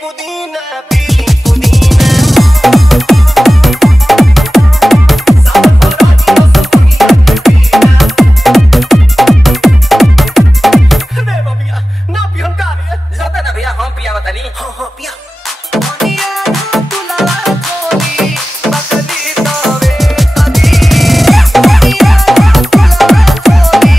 पुदीना हो पीली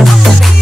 Oh.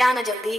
जाना जल्दी।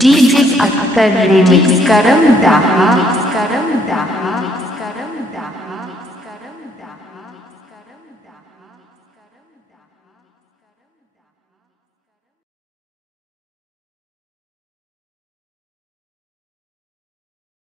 डीजे अख्तर रिमिक्स करम दाहा करम दहा।